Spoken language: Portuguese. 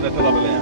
obrigado nessa lá,